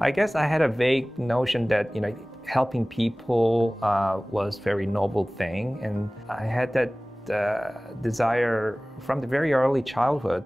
I guess I had a vague notion that you know helping people uh, was a very noble thing, and I had that uh, desire from the very early childhood.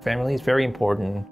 Family is very important.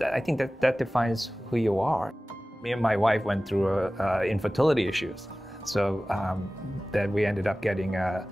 I think that that defines who you are. Me and my wife went through uh, infertility issues, so um, that we ended up getting uh,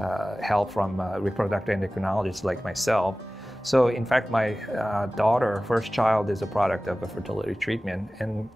uh, help from uh, reproductive endocrinologists like myself. So in fact, my uh, daughter, first child, is a product of a fertility treatment, and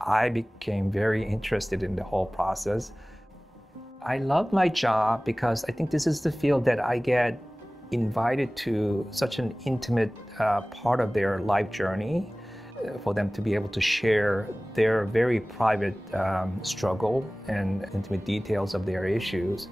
I became very interested in the whole process. I love my job because I think this is the field that I get invited to such an intimate uh, part of their life journey uh, for them to be able to share their very private um, struggle and intimate details of their issues.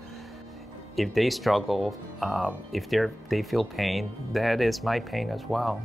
If they struggle, um, if they they feel pain, that is my pain as well.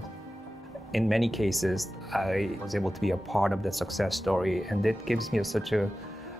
In many cases, I was able to be a part of the success story, and it gives me such a,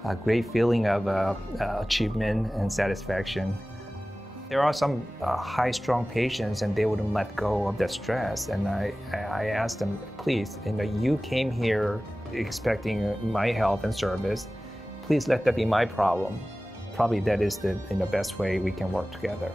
a great feeling of uh, uh, achievement and satisfaction. There are some uh, high-strung patients, and they wouldn't let go of their stress. And I, I asked them, please, you know, you came here expecting my help and service. Please let that be my problem. Probably that is the you know, best way we can work together.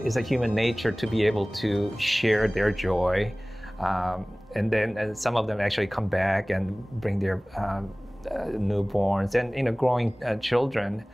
It's a human nature to be able to share their joy. Um, and then and some of them actually come back and bring their um, uh, newborns and you know growing uh, children.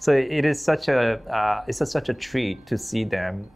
So it is such a uh, it's a, such a treat to see them